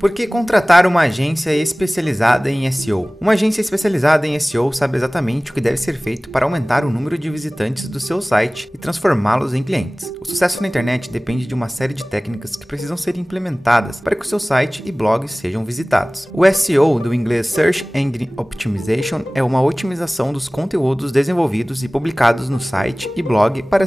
Por que contratar uma agência especializada em SEO? Uma agência especializada em SEO sabe exatamente o que deve ser feito para aumentar o número de visitantes do seu site e transformá-los em clientes. O sucesso na internet depende de uma série de técnicas que precisam ser implementadas para que o seu site e blog sejam visitados. O SEO, do inglês Search Engine Optimization, é uma otimização dos conteúdos desenvolvidos e publicados no site e blog para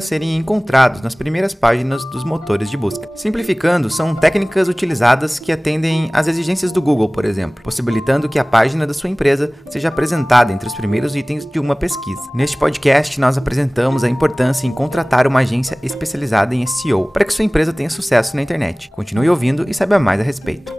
serem encontrados nas primeiras páginas dos motores de busca. Simplificando, são técnicas utilizadas que atendem as exigências do Google, por exemplo, possibilitando que a página da sua empresa seja apresentada entre os primeiros itens de uma pesquisa. Neste podcast, nós apresentamos a importância em contratar uma agência especializada em SEO para que sua empresa tenha sucesso na internet. Continue ouvindo e saiba mais a respeito.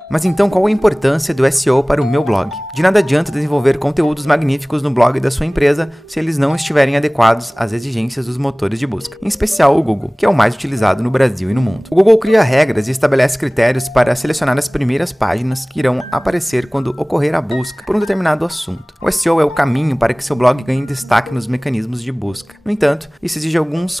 Mas então qual a importância do SEO para o meu blog? De nada adianta desenvolver conteúdos magníficos no blog da sua empresa se eles não estiverem adequados às exigências dos motores de busca, em especial o Google, que é o mais utilizado no Brasil e no mundo. O Google cria regras e estabelece critérios para selecionar as primeiras páginas que irão aparecer quando ocorrer a busca por um determinado assunto. O SEO é o caminho para que seu blog ganhe destaque nos mecanismos de busca. No entanto, isso exige alguns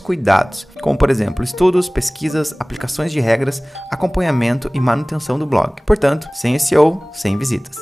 cuidados, como por exemplo, estudos, pesquisas, aplicações de regras, acompanhamento e manutenção do blog. Por Portanto, sem SEO, sem visitas.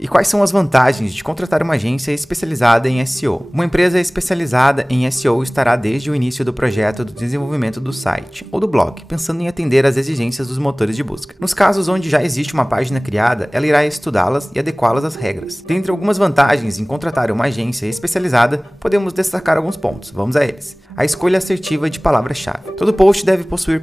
E quais são as vantagens de contratar uma agência especializada em SEO? Uma empresa especializada em SEO estará desde o início do projeto do desenvolvimento do site ou do blog, pensando em atender às exigências dos motores de busca. Nos casos onde já existe uma página criada, ela irá estudá-las e adequá-las às regras. Dentre algumas vantagens em contratar uma agência especializada, podemos destacar alguns pontos. Vamos a eles. A escolha assertiva de palavras-chave. Todo post deve possuir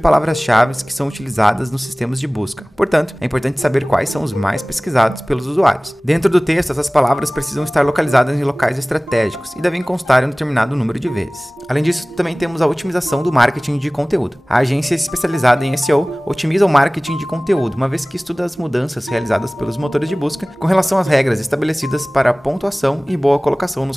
palavras-chave que são utilizadas nos sistemas de busca. Portanto, é importante saber quais são os mais pesquisados pelos usuários. Dentro do texto, essas palavras precisam estar localizadas em locais estratégicos e devem constar em um determinado número de vezes. Além disso, também temos a otimização do marketing de conteúdo. A agência especializada em SEO otimiza o marketing de conteúdo, uma vez que estuda as mudanças realizadas pelos motores de busca com relação às regras estabelecidas para pontuação e boa colocação nos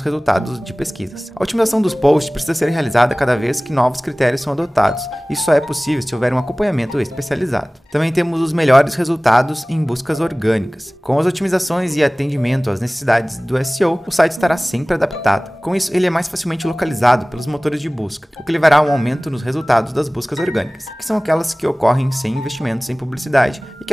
resultados de pesquisas. A otimização dos posts precisa ser realizada cada vez que novos critérios são adotados. Isso só é possível se houver um acompanhamento especializado. Também temos os melhores resultados em buscas orgânicas. Com as otimizações e e atendimento às necessidades do SEO, o site estará sempre adaptado. Com isso, ele é mais facilmente localizado pelos motores de busca, o que levará a um aumento nos resultados das buscas orgânicas, que são aquelas que ocorrem sem investimentos em publicidade e que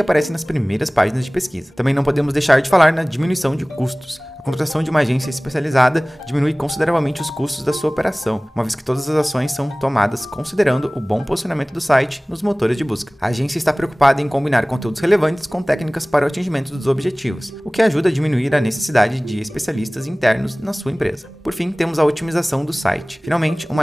aparecem nas primeiras páginas de pesquisa. Também não podemos deixar de falar na diminuição de custos. A contratação de uma agência especializada diminui consideravelmente os custos da sua operação, uma vez que todas as ações são tomadas considerando o bom posicionamento do site nos motores de busca. A agência está preocupada em combinar conteúdos relevantes com técnicas para o atingimento dos objetivos, o que ajuda a diminuir a necessidade de especialistas internos na sua empresa. Por fim, temos a otimização do site. Finalmente, uma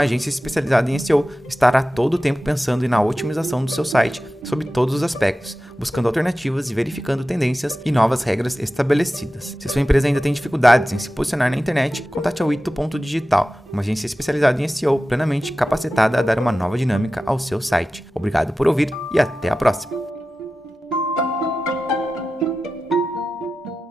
agência especializada em SEO estará todo o tempo pensando na otimização do seu site sobre todos os aspectos, buscando alternativas e verificando tendências e novas regras estabelecidas. Se sua empresa ainda tem dificuldades em se posicionar na internet, contate a Ito.digital, uma agência especializada em SEO plenamente capacitada a dar uma nova dinâmica ao seu site. Obrigado por ouvir e até a próxima!